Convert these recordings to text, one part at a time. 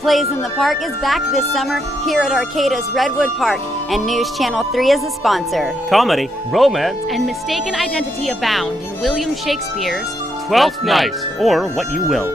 Plays in the Park is back this summer here at Arcata's Redwood Park, and News Channel 3 is a sponsor. Comedy, romance, and mistaken identity abound in William Shakespeare's Twelfth Night, or What You Will.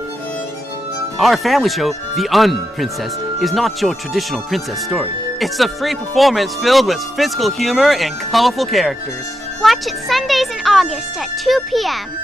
Our family show, The Un Princess, is not your traditional princess story. It's a free performance filled with physical humor and colorful characters. Watch it Sundays in August at 2 p.m.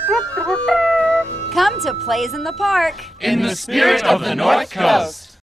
Come to Plays in the Park. In the spirit of the North Coast.